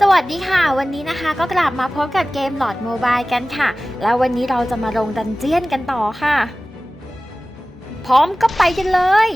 สวัสดีค่ะ วันนี้นะคะก็กลับมาพบกับเกมหลอดโมบายกันค่ะ แล้ววันนี้เราจะมาลงดันเจียนกันต่อค่ะ พร้อมก็ไปกันเลย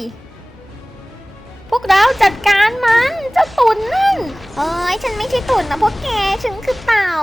พวกเราจัดการมันเจ้าตุ่นนั่น เอ้ย ฉันไม่ใช่ตุ่นนะพวกแก ฉันคือเต่า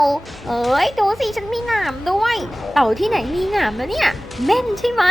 เอ้ย ดูสิ ฉันมีหนามด้วย เต่าที่ไหนมีหนามแล้วเนี่ยเม่นใช่ไหม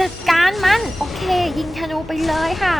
จัดการมัน โอเค ยิงธนูไปเลยค่ะ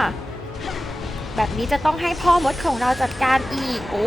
แบบนี้จะต้องให้พ่อมดของเราจัดการอีก โอ้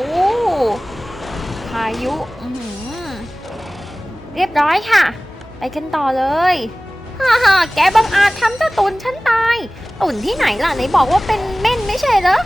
พายุเรียบร้อยค่ะ ไปกันต่อเลยฮ่าฮ่าแกบังอาจทำเจ้าตุนฉันตาย ตุนที่ไหนล่ะไหนบอกว่าเป็นเม่นไม่ใช่เหรอ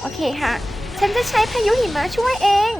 โอเคค่ะ ฉันจะใช้พายุหิมะช่วยเอง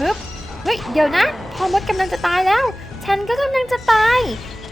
ฮึบเฮ้ยเดี๋ยวนะ พ่อมดกำลังจะตายแล้ว ฉันก็กำลังจะตาย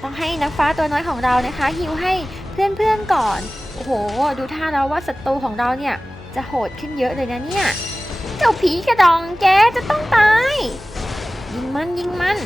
ต้องให้นักฟ้าตัวน้อยของเรานะคะฮิวให้เพื่อนๆก่อน โอ้โห ดูท่าแล้วว่าศัตรูของเราเนี่ยจะโหดขึ้นเยอะเลยนะเนี่ย เจ้าผีกระดองแกจะต้องตาย ยิงมันยิงมัน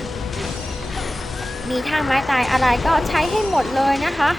มีท่าไม้ตายอะไรก็ใช้ให้หมดเลยนะคะ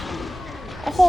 โอ้โห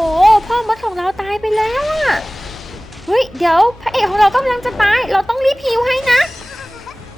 พ่อมดของเราตายไปแล้วอะเฮ้ย เดี๋ยวพระเอกของเรากำลังจะตาย เราต้องรีบพิวให้นะ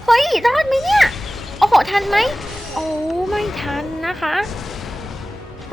เฮ้ย รอดไหมเนี่ย โอ้โห ทันไหม โอ้ ไม่ทันนะคะ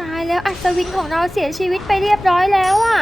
ตายแล้วอัศวินของเราเสียชีวิตไปเรียบร้อยแล้วอะ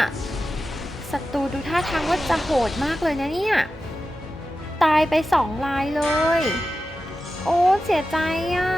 ศัตรูดูท่าทางว่าจะโหดมากเลยนะเนี่ย ตายไปสองลายเลย โอ้เสียใจอะ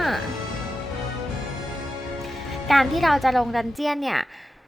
การที่เราจะลงดันเจียนเนี่ย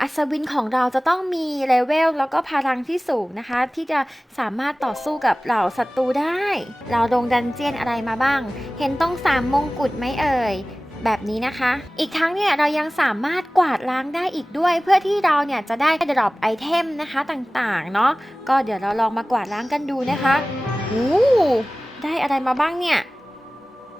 อัศวินของเราจะต้องมีเลเวลแล้วก็พลังที่สูงนะคะ ที่จะสามารถต่อสู้กับเหล่าศัตรูได้ เราลงดันเจียนอะไรมาบ้าง เห็นต้องสามมงกุฎไหมเอ่ย แบบนี้นะคะ อีกทั้งเนี่ยเรายังสามารถกวาดล้างได้อีกด้วย เพื่อที่เราเนี่ยจะได้ดรอปไอเทมนะคะต่างๆเนาะก็เดี๋ยวเราลองมากวาดล้างกันดูนะคะโอ้ได้อะไรมาบ้างเนี่ย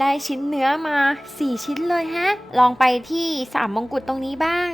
ได้ชิ้นเนื้อมา 4 ชิ้นเลยฮะ ลองไปที่ 3 มงกุฎตรงนี้บ้าง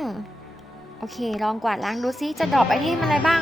โอเค ลองกวาดล้างดูซิจะดรอปไอเทมอะไรบ้าง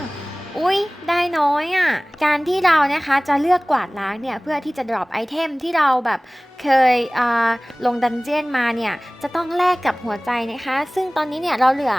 อุ้ยได้น้อยอะ่ะ การที่เรานะคะจะเลือกกวาดล้างเนี่ย เพื่อที่จะดรอปไอเทมที่เราแบบเคยอ่าลงดันเจียนมาเนี่ย จะต้องแลกกับหัวใจนะคะ ซึ่งตอนนี้เนี่ยเราเหลือ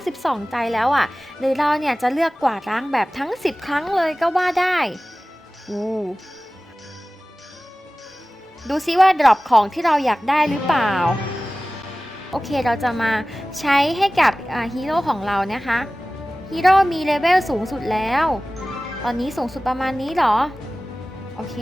92 ใจแล้วอะ่ะหรือเราเนี่ยจะเลือกกวาดล้างแบบทั้ง 10 ครั้งเลยก็ว่าได้อู้ดูซิว่าดรอปของที่เราอยากได้หรือเปล่า โอเคเราจะมาใช้ให้กับฮีโร่ของเรานะคะ ฮีโร่มีเลเวลสูงสุดแล้ว ตอนนี้สูงสุดประมาณนี้หรอ โอเค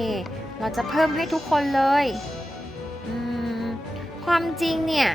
เราจะเพิ่มให้ทุกคนเลยความจริงเนี่ย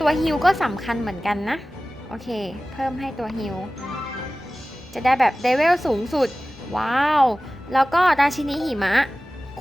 ตัวฮิวก็สำคัญเหมือนกันนะ โอเค เพิ่มให้ตัวฮิว จะได้แบบเลเวลสูงสุด ว้าว แล้วก็ราชินีหิมะ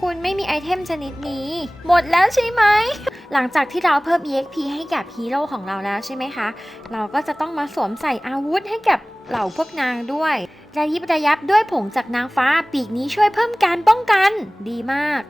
คุณไม่มีไอเทมชนิดนี้ หมดแล้วใช่ไหม หลังจากที่เราเพิ่ม EXP ให้กับฮีโร่ของเราแล้วใช่ไหมคะ เราก็จะต้องมาสวมใส่อาวุธให้กับเหล่าพวกนางด้วยระยิบระยับด้วยผงจากนางฟ้าปีกนี้ช่วยเพิ่มการป้องกันดีมาก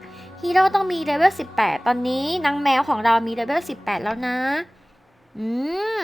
ฮีโร่ต้องมีเลเวล 18 ตอนนี้นางแมวของเรามีเลเวล 18 แล้วนะ อืม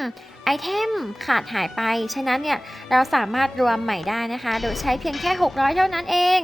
ไอเทมขาดหายไป ฉะนั้นเนี่ย เราสามารถรวมใหม่ได้นะคะ โดยใช้เพียงแค่ 600 เท่านั้นเอง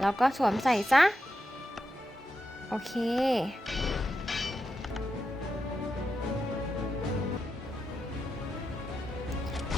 แล้วก็สวมใส่ซะ โอเค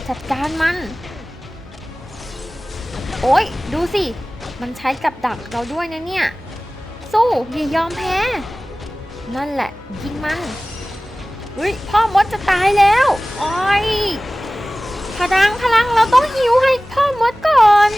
จัดการมัน โอ้ย ดูสิ มันใช้กับดักเราด้วยนะเนี่ย สู้อย่ายอมแพ้ นั่นแหละ ยิงมันเฮ้ยพ่อมดจะตายแล้วโอ้ยพลังพลังเราต้องหิวให้พ่อมดก่อน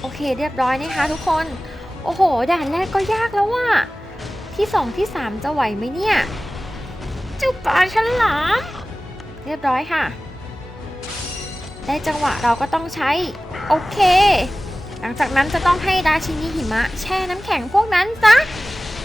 โอเคเรียบร้อยนะคะทุกคน โอ้โห ด่านแรกก็ยากแล้วว่ะ ที่สองที่สามจะไหวไหมเนี่ยเจุปลาฉลามเรียบร้อยค่ะ ได้จังหวะเราก็ต้องใช้ โอเค หลังจากนั้นจะต้องให้ราชินีหิมะ แช่น้ำแข็งพวกนั้นซะ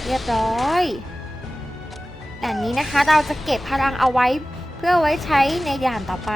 เรียบร้อยด่านนี้นะคะเราจะเก็บพลังเอาไว้เพื่อไว้ใช้ในด่านต่อไป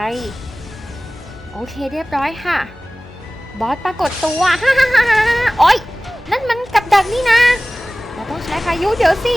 โอเคเรียบร้อยค่ะ บอสปรากฏตัว ฮ่าฮ่าฮ่าฮ่าโอ๊ย นั่นมันกับดักนี่นะ ต้องใช้พายุเดี๋ยวสิ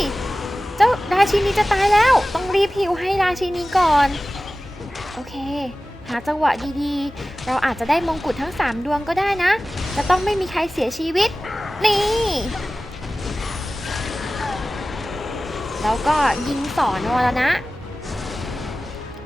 เจ้าราชินีจะตายแล้ว ต้องรีบหิวให้ราชินีก่อน โอเค หาจังหวะดีๆ เราอาจจะได้มงกุฎทั้ง 3 ดวงก็ได้นะ จะต้องไม่มีใครเสียชีวิต นี่ แล้วก็ยิงสอนอแล้วนะ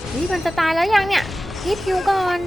เฮ้ยมันจะตายแล้วยังเนี่ยรีบพิวก่อน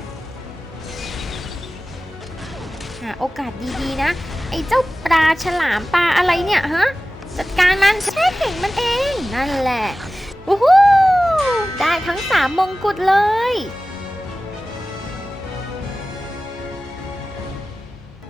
หาโอกาสดีๆนะ ไอ้เจ้าปลาฉลามปลาอะไรเนี่ยฮะ จัดการมันแช่แข็งมันเอง นั่นแหละวู้ฮู้ได้ทั้งสามมงกุฎเลย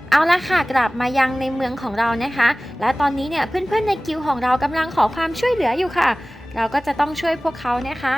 เอาละค่ะกลับมายังในเมืองของเรานะคะ และตอนนี้เนี่ยเพื่อนๆในกิลของเรากำลังขอความช่วยเหลืออยู่ค่ะ เราก็จะต้องช่วยพวกเขานะคะ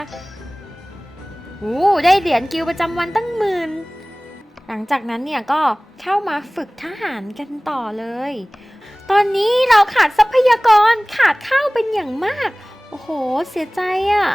โอ้ได้เหรียญกิลประจำวันตั้งหมื่น หลังจากนั้นเนี่ยก็เข้ามาฝึกทหารกันต่อเลย ตอนนี้เราขาดทรัพยากรขาดข้าวเป็นอย่างมาก โอ้โห เสียใจอะ่ะ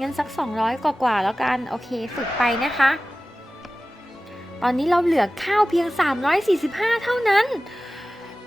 งั้นสัก 200 กว่ากว่าแล้วกัน โอเคฝึกไปนะคะ ตอนนี้เราเหลือข้าวเพียง 345 เท่านั้น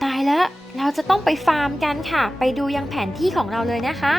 ตายแล้ว เราจะต้องไปฟาร์มกันค่ะ ไปดูยังแผนที่ของเราเลยนะคะ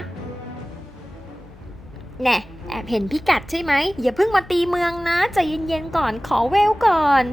แน่แอบเห็นพิกัดใช่ไหม อย่าเพิ่งมาตีเมืองนะใจเย็นๆก่อนขอเวลก่อน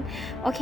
โอเค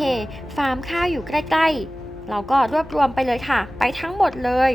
ฟาร์มข้าวอยู่ใกล้ๆ เราก็รวบรวมไปเลยค่ะ ไปทั้งหมดเลย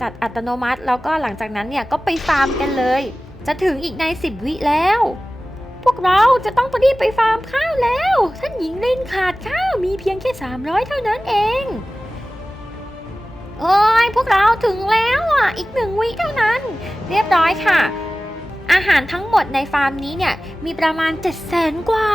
จัดอัตโนมัติแล้วก็หลังจากนั้นเนี่ยก็ไปฟาร์มกันเลย จะถึงอีกใน 10 วิแล้ว พวกเราจะต้องรีบไปฟาร์มข้าวแล้ว ท่านหญิงเล่นขาดข้าวมีเพียงแค่ 300 เท่านั้นเองโอ้ยพวกเราถึงแล้วอะ อีกหนึ่งวิเท่านั้น เรียบร้อยค่ะ อาหารทั้งหมดในฟาร์มนี้เนี่ยมีประมาณ7 0 0 0 0 กว่า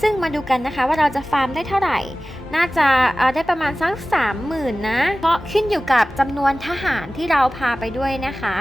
ซึ่งมาดูกันนะคะว่าเราจะฟาร์มได้เท่าไหร่ น่าจะได้ประมาณสัก30,000นะ เพราะขึ้นอยู่กับจำนวนทหารที่เราพาไปด้วยนะคะ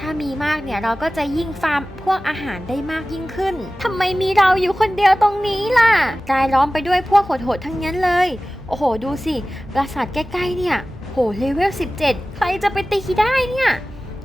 ถ้ามีมากเนี่ยเราก็จะยิ่งฟาร์มพวกอาหารได้มากยิ่งขึ้นทำไมมีเราอยู่คนเดียวตรงนี้ล่ะกายล้อมไปด้วยพวกโหดๆทั้งนั้นเลย โอ้โห ดูสิ ปราสาทใกล้ๆเนี่ยโหเลเวล 17 ใครจะไปตีได้เนี่ย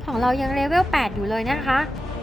ของเรายังเลเวล 8 อยู่เลยนะคะ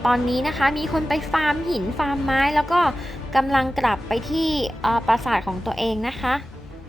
ตอนนี้นะคะ มีคนไปฟาร์มหินฟาร์มไม้ แล้วก็กำลังกลับไปที่ปราสาทของตัวเองนะคะ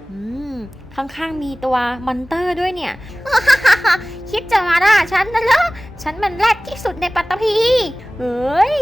อืมข้างๆมีตัวมอนเตอร์ด้วยเนี่ย คิดจะมาด่าฉันนะเหรอฉันมันแรกที่สุดในปัตตภีเฮ้ย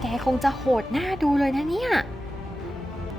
แกคงจะโหดหน้าดูเลยนะเนี่ย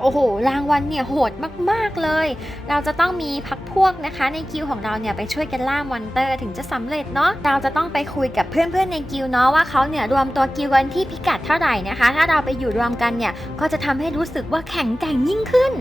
โอ้โห รางวัลเนี่ยโหดมาก ๆ เลย เราจะต้องมีพักพวกนะคะ ในกิลของเราเนี่ยไปช่วยกันล่ามอนเตอร์ถึงจะสำเร็จเนาะ เราจะต้องไปคุยกับเพื่อนๆในกิลเนาะว่าเขาเนี่ยรวมตัวกิลกันที่พิกัดเท่าไหร่นะคะ ถ้าเราไปอยู่รวมกันเนี่ยก็จะทำให้รู้สึกว่าแข็งแกร่งยิ่งขึ้น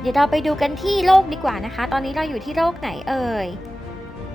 เดี๋ยวเราไปดูกันที่โลกดีกว่านะคะ ตอนนี้เราอยู่ที่โลกไหนเอ่ย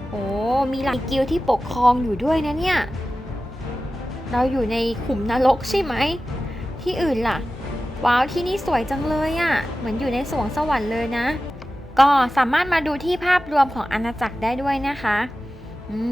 โอ้ มีหลายกิลที่ปกครองอยู่ด้วยนะเนี่ย เราอยู่ในขุมนรกใช่ไหม ที่อื่นล่ะ ว้าวที่นี่สวยจังเลยอะ่ะ เหมือนอยู่ในสวงสวรรค์เลยนะ ก็สามารถมาดูที่ภาพรวมของอาณาจักรได้ด้วยนะคะ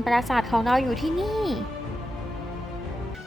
ปราสาทของเราอยู่ที่นี่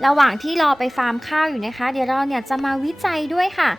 ระหว่างที่รอไปฟาร์มข้าวอยู่นะคะ เดี๋ยวเราเนี่ยจะมาวิจัยด้วยค่ะ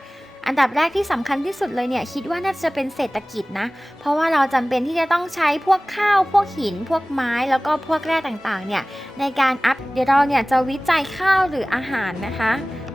อันดับแรกที่สำคัญที่สุดเลยเนี่ยคิดว่าน่าจะเป็นเศรษฐกิจนะ เพราะว่าเราจำเป็นที่จะต้องใช้พวกข้าว พวกหิน พวกไม้ แล้วก็พวกแร่ต่างๆ เนี่ยในการอัพเดี๋ยวเราเนี่ยจะวิจัยข้าวหรืออาหารนะคะ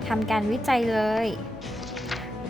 ทำการวิจัยเลย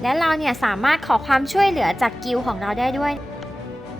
และเราเนี่ยสามารถขอความช่วยเหลือจากกิลของเราได้ด้วย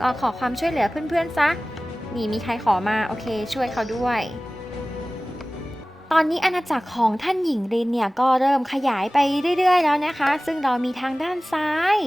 ก็ขอความช่วยเหลือเพื่อนๆซะนี่มีใครขอมาโอเค ช่วยเขาด้วย ตอนนี้อาณาจักรของท่านหญิงรินเนี่ยก็เริ่มขยายไปเรื่อย ๆ แล้วนะคะ ซึ่งเรามีทางด้านซ้าย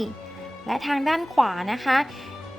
และทางด้านขวานะคะ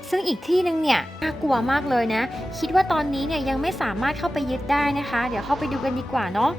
ซึ่งอีกที่หนึ่งเนี่ยน่ากลัวมากเลยนะ คิดว่าตอนนี้เนี่ยยังไม่สามารถเข้าไปยึดได้นะคะ เดี๋ยวเข้าไปดูกันดีกว่าเนาะ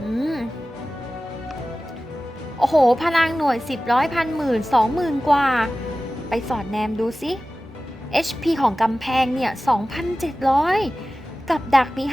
อืม โอ้โห พลังหน่วย 10ร้อยพันหมื่นสองหมื่นกว่า ไปสอดแนมดูสิ HP ของกำแพงเนี่ย 2,700 กับดักมี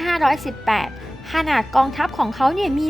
518 ขนาดกองทัพของเขาเนี่ยมี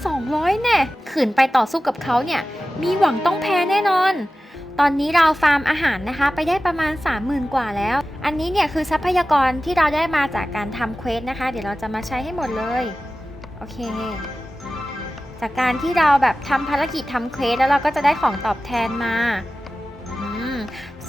4,200 แน่ ขืนไปต่อสู้กับเขาเนี่ย มีหวังต้องแพ้แน่นอน ตอนนี้เราฟาร์มอาหารนะคะ ไปได้ประมาณ 30,000 กว่าแล้ว อันนี้เนี่ยคือทรัพยากรที่เราได้มาจากการทำเควสนะคะ เดี๋ยวเราจะมาใช้ให้หมดเลย โอเค จากการที่เราแบบทำภารกิจทำเควสแล้วเราก็จะได้ของตอบแทนมา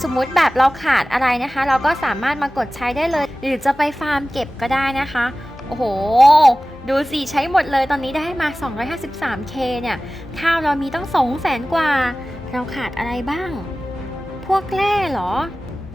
สมมุติแบบเราขาดอะไรนะคะ เราก็สามารถมากดใช้ได้เลย หรือจะไปฟาร์มเก็บก็ได้นะคะ โอ้โห ดูสิใช้หมดเลยตอนนี้ได้มา 253k เนี่ย ข้าวเรามีต้อง2 0 0แสนกว่า เราขาดอะไรบ้าง พวกแร่เหรอ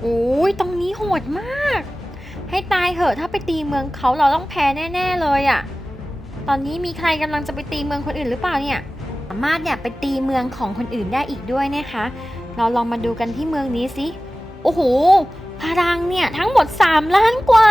โอ้ยตรงนี้โหดมาก ให้ตายเหอะถ้าไปตีเมืองเขาเราต้องแพ้แน่ ๆ เลยอะ่ะ ตอนนี้มีใครกำลังจะไปตีเมืองคนอื่นหรือเปล่าเนี่ย สามารถเนี่ยไปตีเมืองของคนอื่นได้อีกด้วยนะคะ เราลองมาดูกันที่เมืองนี้สิ โอ้โห พลังเนี่ยทั้งหมด 3 ล้านกว่า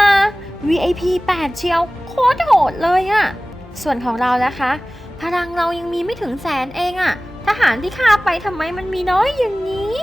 VIP 8 เชียวโคตรโหดเลยอะส่วนของเรานะคะ พลังเรายังมีไม่ถึงแสนเองอะทหารที่ฆ่าไปทำไมมันมีน้อยอย่างนี้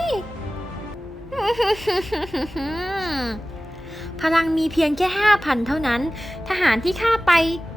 พลังมีเพียงแค่ห้าพันเท่านั้น ทหารที่ฆ่าไป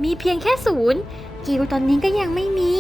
มีเพียงแค่ศูนย์กิลตอนนี้ก็ยังไม่มี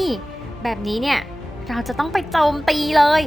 แบบนี้เนี่ย เราจะต้องไปโจมตีเลย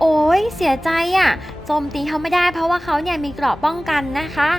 โอ้ยเสียใจอะ่ะ โจมตีเขาไม่ได้เพราะว่าเขาเนี่ยมีเกราะป้องกันนะคะ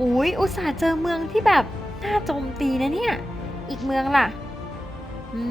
อุ้ยอุตส่าห์เจอเมืองที่แบบน่าโจมตีนะเนี่ย อีกเมืองล่ะ อื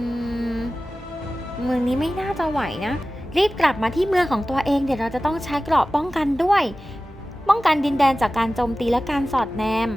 ม เมืองนี้ไม่น่าจะไหวนะ รีบกลับมาที่เมืองของตัวเองเดี๋ยวเราจะต้องใช้เกราะป้องกันด้วย ป้องกันดินแดนจากการโจมตีและการสอดแนม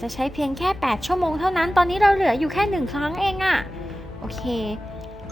จะใช้เพียงแค่ 8 ชั่วโมงเท่านั้น ตอนนี้เราเหลืออยู่แค่หนึ่งครั้งเองอะโอเค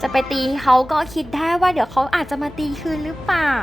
จะไปตีเขาก็คิดได้ว่าเดี๋ยวเขาอาจจะมาตีคืนหรือเปล่า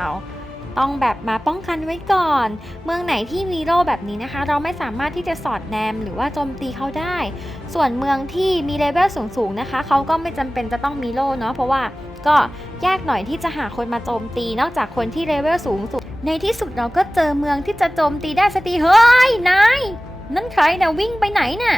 ต้องแบบมาป้องกันไว้ก่อน เมืองไหนที่มีโล่แบบนี้นะคะ เราไม่สามารถที่จะสอดแนมหรือว่าโจมตีเขาได้ ส่วนเมืองที่มีเลเวลสูงๆนะคะเขาก็ไม่จำเป็นจะต้องมีโล่เนาะเพราะว่าก็ยากหน่อยที่จะหาคนมาโจมตีนอกจากคนที่เลเวลสูงสุด ในที่สุดเราก็เจอเมืองที่จะโจมตีได้สักทีเฮ้ยนายนั่นใครนะวิ่งไปไหนน่ะ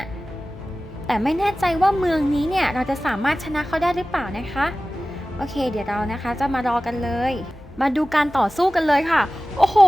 แต่ไม่แน่ใจว่าเมืองนี้เนี่ยเราจะสามารถชนะเขาได้หรือเปล่านะคะโอเค เดี๋ยวเรานะคะจะมารอกันเลย มาดูการต่อสู้กันเลยค่ะ โอ้โห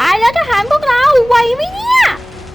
ตายแล้วทหารพวกเราไหวไหมเนี่ย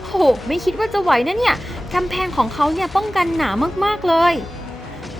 โหไม่คิดว่าจะไหวนะเนี่ยกำแพงของเขาเนี่ยป้องกันหนามากๆเลย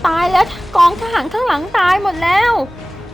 ตายแล้วกองทหารข้างหลังตายหมดแล้ว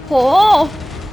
โห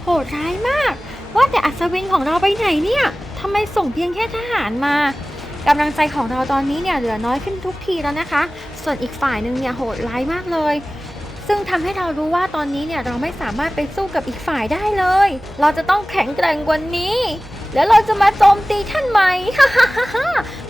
โหร้ายมาก ว่าแต่อัศวินของเราไปไหนเนี่ยทำไมส่งเพียงแค่ทหารมากำลังใจของเราตอนนี้เนี่ยเหลือน้อยขึ้นทุกทีแล้วนะคะ ส่วนอีกฝ่ายหนึ่งเนี่ยโหดร้ายมากเลย ซึ่งทำให้เรารู้ว่าตอนนี้เนี่ยเราไม่สามารถไปสู้กับอีกฝ่ายได้เลย เราจะต้องแข็งแกร่งกว่านี้ แล้วเราจะมาโจมตีท่านใหม่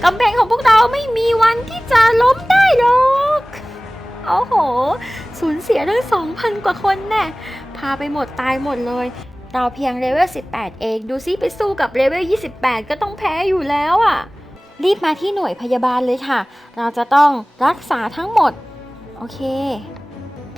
กำแพงของพวกเราไม่มีวันที่จะล้มได้หรอกโอ้โห สูญเสียตั้งสองพันกว่าคนแน่ พาไปหมดตายหมดเลย เราเพียงเลเวล 18 เอง ดูซิไปสู้กับเลเวล 28 ก็ต้องแพ้อยู่แล้วอะ่ะ รีบมาที่หน่วยพยาบาลเลยค่ะ เราจะต้องรักษาทั้งหมด โอเค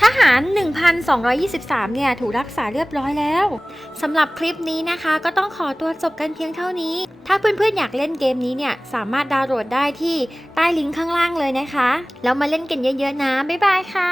ทหาร 1,223 เนี่ย ถูกรักษาเรียบร้อยแล้วสำหรับคลิปนี้นะคะ ก็ต้องขอตัวจบกันเพียงเท่านี้ ถ้าเพื่อนๆอยากเล่นเกมนี้เนี่ย สามารถดาวน์โหลดได้ที่ใต้ลิงก์ข้างล่างเลยนะคะ แล้วมาเล่นกันเยอะๆนะ บ๊ายบายค่ะ